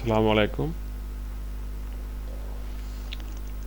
আসসালামু আলাইকুম।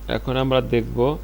এখন আমরা দেখব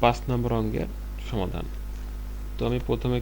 পাঁচ নম্বর অঙ্কের সমাধান। তো আমি প্রথমে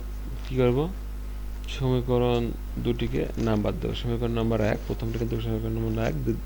কি করব? সমীকরণ দুটিকে নাম্বার দেবো। সমীকরণ নাম্বার এক, প্রথমটিকে দেবো, সমীকরণ নাম্বার এক, দ্বি-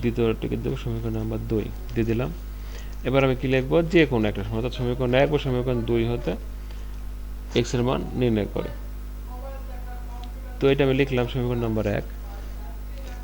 দ্বিতীয়টিকে দেবো, সমীকরণ নাম্বার দুই। দিয়ে দিলাম। এবার আমি কি লিখব? যে কোনো একটা সময় অর্থাৎ সমীকরণ এক বা সমীকরণ দুই হতে এক্সের মান নির্ণয় করে। তো এটা আমি লিখলাম সমীকরণ নাম্বার এক।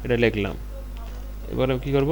এটা লিখলাম। এবার আমি কী করব?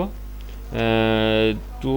টু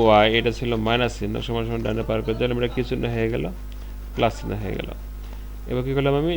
ওয়াই এটা ছিল মাইনাস চিহ্ন, সমান সমান ডানে পার করে দিলাম এটা কি চিহ্ন হয়ে গেল? প্লাস চিহ্ন হয়ে গেল। এবার কী করলাম আমি?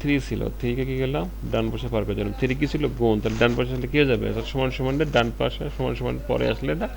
থ্রি ছিল থ্রিকে কী করলাম? ডান পাশে পার করে দিলাম থ্রি কী ছিল? গুণ। তাহলে ডান পাশে আসলে কী যাবে? সমান সমান ডান পাশে সমান সমান পরে আসলে এটা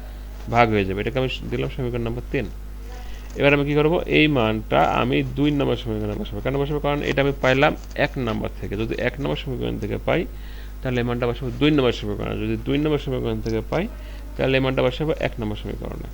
ভাগ হয়ে যাবে। এটাকে আমি দিলাম সমীকরণ নাম্বার তিন। এবার আমি কি করব? এই মানটা আমি দুই নম্বর সমীকরণে বসাবো। কেন বসাবো? কারণ এটা আমি পাইলাম এক নম্বর থেকে। যদি এক নম্বর সমীকরণ থেকে পাই, তাহলে এই মানটা বসাবো দুই নম্বর সমীকরণে। যদি দুই নম্বর সমীকরণ থেকে পাই, তাহলে এই মানটা বসাবো এক নম্বর সমীকরণে।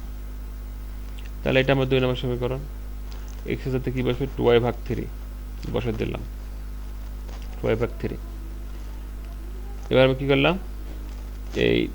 তাহলে এটা আমার দুই নম্বর সমীকরণ। এক্স সাথে কি বসবে? টু ওয়াই ভাগ থ্রি বসে দিলাম। টু ওয়াই ভাগ থ্রি এবার আমি কি করলাম? এই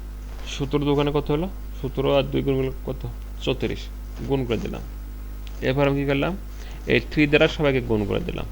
সতেরো দোকানে কত হলো? সতেরো আর দুই গুণ কত? চৌত্রিশ। গুণ করে দিলাম। এরপর আমি কী করলাম? এই থ্রি দ্বারা সবাইকে গুণ করে দিলাম।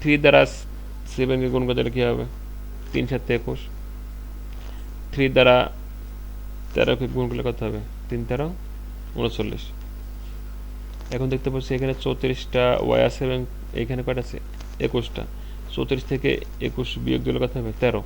থ্রি দ্বারা সেভেনকে গুণ করে দিলে কী হবে? তিন সাতে একুশ। থ্রি দ্বারা তেরোকে গুণ করলে কত হবে? তিন তেরো, উনচল্লিশ। এখন দেখতে পাচ্ছি এখানে চৌত্রিশটা ওয়াই আছে এবং এখানে কয়টা আছে? একুশটা। চৌত্রিশ থেকে একুশ বিয়োগ দিলে কত হবে? তেরো।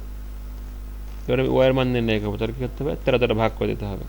এবার আমি ওয়াইয়ের মান নির্ণয় করব। তাহলে কী করতে হবে? তেরো দ্বারা ভাগ করে দিতে হবে।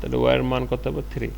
তাহলে ওয়াইয়ের মান কত হবে? থ্রি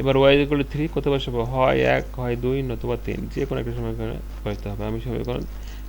এবার ওয়াই ইকুয়াল থ্রি কত বসাবো? হয় এক, হয় দুই, নতুবা তিন। যে কোনো একটা সমীকরণে বসাতে হবে। আমি সমীকরণ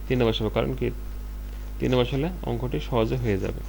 তিনে বসাবো, কারণ কি তিনে বসালে অঙ্কটি সহজে হয়ে যাবে।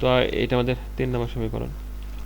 তো এটা আমাদের তিন নম্বর সমীকরণ।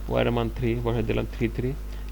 ওয়াইয়ের মান থ্রি বসাই দিলাম থ্রি থ্রি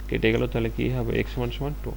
কেটে গেল, তাহলে কি হবে? এক্স সমান সমান টু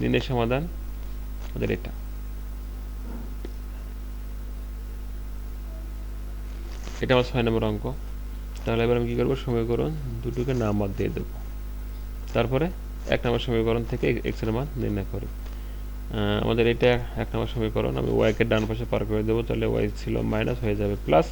নির্ণয় সমাধান আমাদের এটা। এটা আমার ছয় নম্বর অঙ্ক। তাহলে এবার আমি কী করব? সমীকরণ দুটোকে নাম্বার দিয়ে দেবো। তারপরে এক নম্বর সমীকরণ থেকে এক্সের মান নির্ণয় করি। আমাদের এটা এক নম্বর সমীকরণ, আমি ওয়াইকে ডান পাশে পার করে দেবো, তাহলে ওয়াই ছিল মাইনাস হয়ে যাবে প্লাস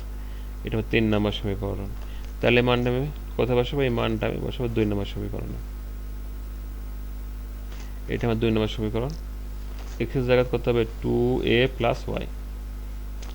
এটা হচ্ছে তিন নম্বর সমীকরণ। তাহলে মানটা আমি কোথায় বসাবো? এই মানটা আমি বসাবো দুই নম্বর সমীকরণে। এটা আমার দুই নম্বর সমীকরণ। এক্সের জায়গা করতে হবে টু এ প্লাস ওয়াই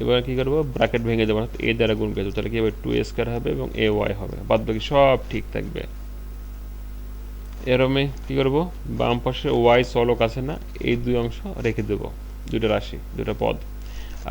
এবার কি করব? ব্র্যাকেট ভেঙে দেবো এ দ্বারা গুণ করে দেবো। তাহলে কি হবে? টু এ স্কোয়ার হবে এবং এ ওয়াই হবে। বাদ বাকি সব ঠিক থাকবে। এর আমি কি করব? বাম পাশে ওয়াই চলক আছে না, এই দুই অংশ রেখে দেবো। দুইটা রাশি, দুইটা পদ।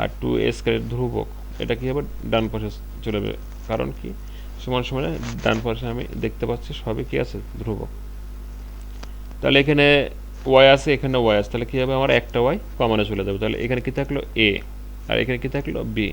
আর টু স্কোয়ারের ধ্রুবক। এটা কি হবে ডান পাশে চলে যাবে? কারণ কি? সমান সমান ডান পাশে আমি দেখতে পাচ্ছি সবই কি আছে? ধ্রুবক। তাহলে এখানে ওয়াই আছে, এখানে ওয়াই আছে। তাহলে কি হবে? আমার একটা ওয়াই কমানো চলে যাবে। তাহলে এখানে কি থাকল? এ আর এখানে কি থাকল? বি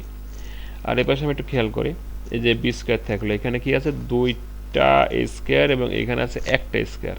আর এপাশে আমি একটু খেয়াল করি। এই যে বি স্কোয়ার থাকল। এখানে কি আছে? দুইটা স্কোয়ার এবং এখানে আছে একটা স্কোয়ার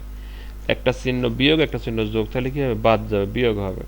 একটা চিহ্ন বিয়োগ, একটা চিহ্ন যোগ। তাহলে কি হবে? বাদ যাবে, বিয়োগ হবে।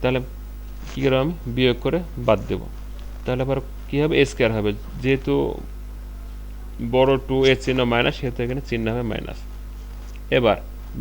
তাহলে কি করব আমি? বিয়োগ করে বাদ দেব। তাহলে আবার কি হবে? স্কোয়ার হবে। যেহেতু বড় টু এর চিহ্ন মাইনাস সেহেতু এখানে চিহ্ন হবে মাইনাস এবার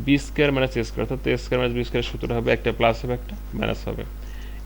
B square minus A square অর্থাৎ A square minus B square সূত্র হবে একটা প্লাস হবে, একটা মাইনাস হবে।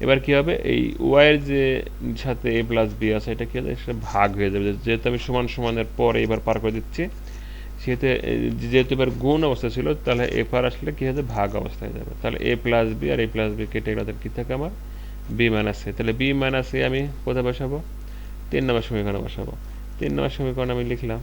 এবার কি হবে? এই ওয়াইয়ের যে সাথে এ প্লাস বি আছে, এটা কি হবে? সেটা ভাগ হয়ে যাবে। যেহেতু আমি সমান সমানের পরে এবার পার করে দিচ্ছি, সেহেতু যেহেতু এবার গুণ অবস্থা ছিল, তাহলে এ পার আসলে কি হবে ভাগ অবস্থায় যাবে। তাহলে এ প্লাস বি আর এ প্লাস বি কেটে গেলে কি থাকে আমার? বি মাইনাস এ তাহলে বি মাইনাস এ আমি কোথায় বসাবো? তিন নম্বর সমীকরণে বসাবো। তিন নম্বর সমীকরণ আমি লিখলাম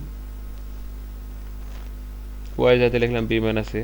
ওয়াই যাতে লিখলাম বি মাইনাস এ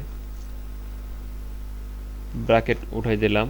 ব্র্যাকেট উঠাই দিলাম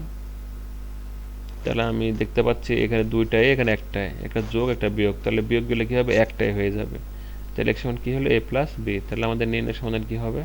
তাহলে আমি দেখতে পাচ্ছি এখানে দুইটাই, এখানে একটাই। একটা যোগ, একটা বিয়োগ। তাহলে বিয়োগ গেলে কি হবে? একটাই হয়ে যাবে। তাহলে এক্স সমান কি হলো? এ প্লাস বি তাহলে আমাদের নির্ণয় সমাধান কি হবে?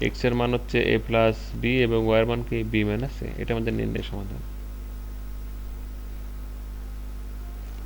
এক্সের মান হচ্ছে এ প্লাস বি এবং ওয়াই এর মান কি? বি মাইনাস এ এটা আমাদের নির্ণয় সমাধান।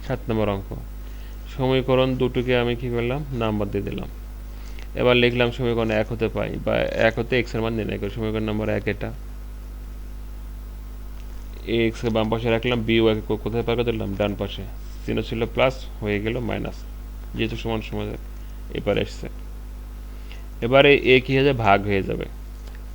সাত নম্বর অঙ্ক। সমীকরণ দুটোকে আমি কি করলাম? নাম্বার দিয়ে দিলাম। এবার লিখলাম সমীকরণ এক হতে পাই বা এক হতে এক্সের মান নির্ণয় করি। সমীকরণ নম্বর এক এটা। এক্স বাম পাশে রাখলাম বি ওয়াই কোথায় পার করে দিলাম ডান পাশে। চিহ্ন ছিল প্লাস হয়ে গেল মাইনাস যেহেতু সমান সমান এবার এসছে এবারে এ কি হয়ে যাবে? ভাগ হয়ে যাবে।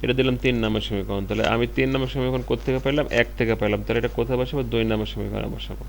এটা দিলাম তিন নম্বর সমীকরণ। তাহলে আমি তিন নম্বর সমীকরণ কোথেকে পেলাম এক থেকে পাইলাম। তাহলে এটা কোথায় বসাবো? দুই নম্বর সমীকরণে বসাবো।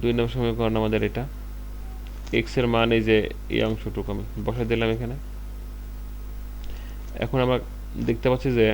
দুই নম্বর সমীকরণ আমাদের এটা। এক্সের মান এই যে এই অংশটুকু আমি বসাই দিলাম এখানে। এখন আমরা দেখতে পাচ্ছি যে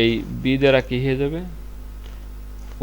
এই বি দ্বারা কি হয়ে যাবে?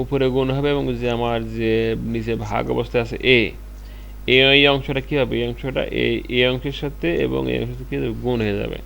উপরে গুণ হবে এবং যে আমার যে নিচে ভাগ অবস্থায় আছে এ এ এই অংশটা কি হবে? এই অংশটা এই এ অংশের সাথে এবং এই অংশের সাথে কি? গুণ হয়ে যাবে।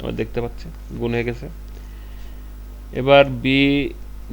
আমরা দেখতে পাচ্ছি, গুণ হয়ে গেছে। এবার বি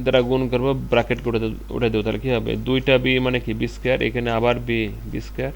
দ্বারা গুণ করব ব্র্যাকেট করে উঠে দেবো। তাহলে কি হবে? দুইটা বি মানে কি? বি স্কোয়ার এখানে আবার বি বি স্কোয়ার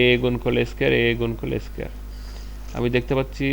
এ গুণ করলে স্কোয়ার এ গুণ করলে স্কোয়ার আমি দেখতে পাচ্ছি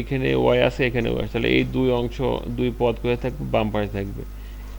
এখানে ওয়াই আছে, এখানে ওয়াই তাহলে এই দুই অংশ, দুই পদ কোথায় থাকবে? বাম পাশে থাকবে।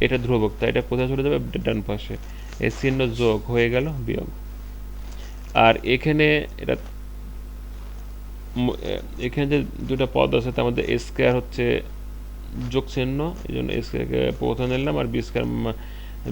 এটা ধ্রুবক, তাই এটা কোথায় চলে যাবে? ডান পাশে। এই চিহ্ন যোগ হয়ে গেল, বিয়োগ। আর এখানে এটা এখানে যে দুটো পদ আছে, তার মধ্যে স্কোয়ার হচ্ছে যোগ চিহ্ন, এই জন্য স্কোয়ারকে প্রথমে নিলাম, আর বি স্কোয়ার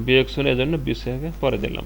বিয়োগ চিহ্ন, এই জন্য বি স্কোয়ারকে পরে দিলাম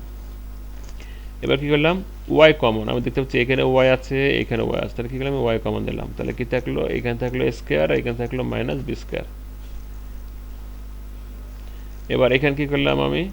এবার কি করলাম? ওয়াই কমন আমি দেখতে পাচ্ছি এখানে ওয়াই আছে, এখানে ওয়াই আছে। তাহলে কি করলাম? ওয়াই কমন দিলাম। তাহলে কি থাকল? এখানে থাকল স্কোয়ার এখানে থাকল মাইনাস বি স্কোয়ার এবার এখানে কি করলাম আমি?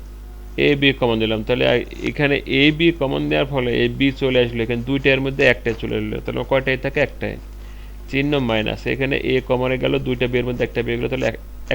এ বি কমন দিলাম। তাহলে এখানে এ বি কমন দেওয়ার ফলে এ বি চলে আসলো। এখানে দুইটার মধ্যে একটাই চলে এলো। তাহলে কয়টাই থাকে? একটাই। চিহ্ন মাইনাস এখানে এ কমনে গেল, দুইটা বিয়ের মধ্যে একটা বিয়ে গেলো তাহলে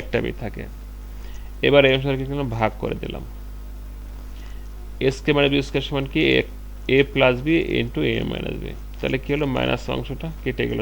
একটা বি থাকে। এবার এই অনুসারে কি করলাম? ভাগ করে দিলাম। এস কে মাইনাস বি স্কোয়ার সমান কি? A plus B into A minus B তাহলে কি হলো? মাইনাস অংশটা কেটে গেল।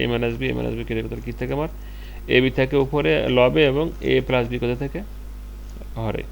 A minus B A minus B কেটে গেল। তাহলে কি থাকে আমার? এ বি থাকে উপরে লবে এবং এ প্লাস বি কোথায় থাকে? হরে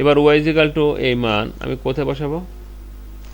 এবার ওয়াই ইজিক্যাল টু এই মান আমি কোথায় বসাবো?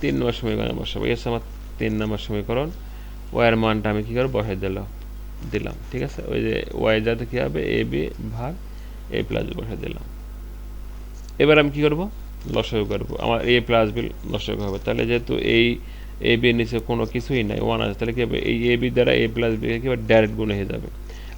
তিন নম্বর সমীকরণে বসাবো। এস আমার তিন নম্বর সমীকরণ। ওয়াইয়ের মানটা আমি কী করব? বসাই দিলাম দিলাম। ঠিক আছে? ওই যে ওয়াই যাতে কী হবে? এ বি ভাগ এ প্লাস বি বসাই দিলাম। এবার আমি কি করব? লসাগু করব। আমার এ প্লাস বি লসাগু হবে। তাহলে যেহেতু এই এ বির নিচে কোনো কিছুই নাই ওয়ান আছে, তাহলে কী হবে? এই এ বি দ্বারা এ প্লাস বি কী হবে? ডাইরেক্ট গুণ হয়ে যাবে।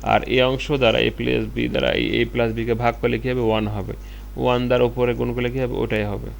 আর এই অংশ দ্বারা এ প্লাস বি দ্বারা এই এ প্লাস বিকে ভাগ করলে কী হবে? ওয়ান হবে। ওয়ান দ্বারা উপরে গুণ করলে কী হবে? ওটাই হবে।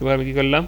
এবার আমি কী করলাম?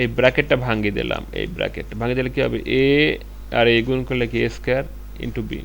এই ব্র্যাকেটটা ভাঙিয়ে দিলাম। এই ব্র্যাকেট ভাঙিয়ে দিলে কী হবে? এ আর এই গুণ করলে কি? এ স্কোয়ার ইন্টু বি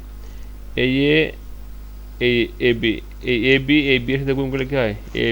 এই এ এই এ বি এই এ বি এই বি এর সাথে গুণ করলে কী হয়? এ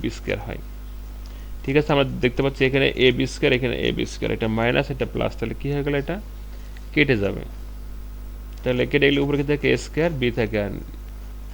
বি স্কোয়ার হয়। ঠিক আছে, আমরা দেখতে পাচ্ছি এখানে এ বি স্কোয়ার এখানে এ বি স্কোয়ার এটা মাইনাস এটা প্লাস তাহলে কী হয়ে গেলো এটা? কেটে যাবে। তাহলে কেটে গেলে উপরে কি থাকে? এ স্কোয়ার বি থাকে। আর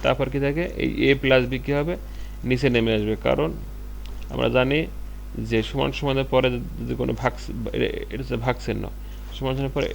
তারপর কি থাকে? এই এ প্লাস বি কী হবে? নিচে নেমে আসবে। কারণ আমরা জানি যে সমান সমানের পরে যদি কোনো ভাগ এটা হচ্ছে ভাগ চিহ্ন সমান সমানের পরে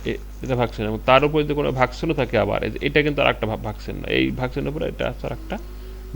এটা ভাগ চিহ্ন এবং তার উপরে যদি কোনো ভাগ থাকে আবার এটা কিন্তু আর একটা ভাগ চিহ্ন এই ভাগ চিহ্নের পরে এটা আর একটা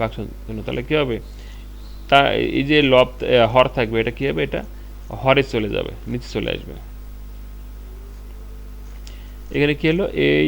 ভাগ জন্য। তাহলে কী হবে? তা এই যে লব হর থাকবে, এটা কী হবে? এটা হরে চলে যাবে, নিচে চলে আসবে। এখানে কী হলো? এই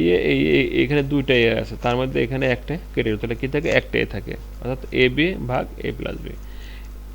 এখানে দুইটা এ আছে, তার মধ্যে এখানে একটা কেটে। তাহলে কী থাকে? একটা এ থাকে, অর্থাৎ এ বি ভাগ এ প্লাস বি।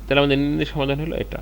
তাহলে আমাদের সমাধান হলো এটা।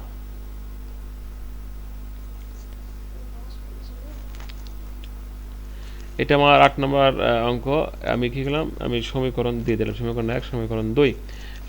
এটা আমার আট নম্বর অঙ্ক। আমি কি করলাম? আমি সমীকরণ দিয়ে দিলাম। সমীকরণ এক, সমীকরণ দুই।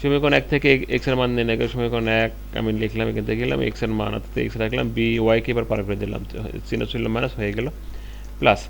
সমীকরণ এক থেকে এক্সের মান নিয়ে গেলে সমীকরণ এক আমি লিখলাম, এখান থেকে গেলাম এক্সের মান অর্থাৎ এক্স রাখলাম বি ওয়াইকে এবার পার করে দিলাম। চিহ্ন ছিল মাইনাস হয়ে গেল প্লাস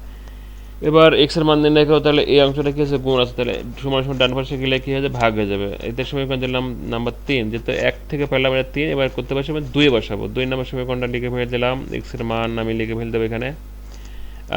এবার এক্সের মান নির্ণয় করো, তাহলে এই অংশটা কি আছে গুণ আছে। তাহলে সমান সমান ডান পাশে গেলে কি হয়ে যাবে? ভাগ হয়ে যাবে। এদের সমীকরণ দিলাম নাম্বার তিন। যেহেতু এক থেকে পেলাম তিন, এবার করতে পারছি আমি দুই বসাবো। দুই নম্বর সমীকরণটা লিখে ফেলে দিলাম। এক্সের মান আমি লিখে ফেলে দেবো এখানে।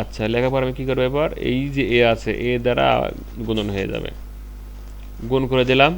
আচ্ছা লেখার পর আমি কী করব এবার? এই যে এ আছে, এ দ্বারা গুণন হয়ে যাবে। গুণ করে দিলাম।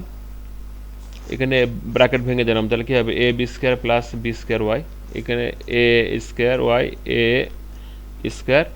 এখানে ব্র্যাকেট ভেঙে দিলাম। তাহলে কি হবে? A B square plus B square Y এখানে A square Y A square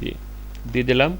B দিয়ে দিলাম।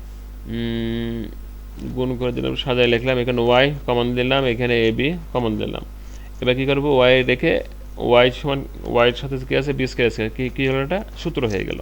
গুণ করে দিলাম, সাজায় লিখলাম। এখানে ওয়াই কমন দিলাম, এখানে এ বি কমন দিলাম। এবার কী করব? ওয়াই রেখে ওয়াই সমান ওয়াইয়ের সাথে কী আছে? বি স্কোয়ার স্কোয়ার কী কী হলো এটা? সূত্র হয়ে গেল।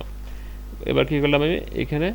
এবার কী করলাম আমি? এখানে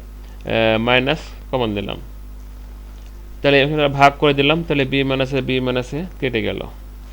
মাইনাস কমন দিলাম। তাহলে এখানে ভাগ করে দিলাম, তাহলে বি মাইনাসে বি মাইনাসে কেটে গেল।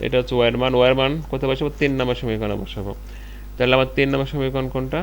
এটা হচ্ছে ওয়ার মান ওয়ার মান কোথায় বসাবো? তিন নম্বর সমীকরণে বসাবো। তাহলে আমার তিন নম্বর সমীকরণ কোনটা?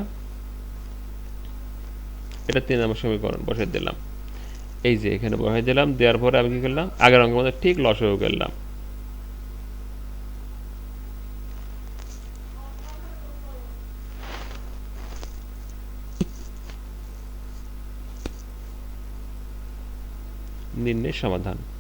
এটা তিন নম্বর সমীকরণ বসে দিলাম। এই যে এখানে বসাই দিলাম, দেওয়ার পরে আমি কি করলাম? আগের অঙ্কের মধ্যে ঠিক লস হয়ে গেলাম নির্ণয় সমাধান।